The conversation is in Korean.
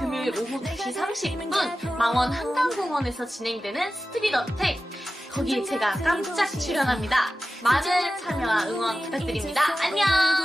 토요일 오후 2시 30분 망원 한강공원에서 진행되는 스트릿 어택 거기에 제가 깜짝 출연합니다. 많은 참여와 응원 부탁드립니다. 안녕!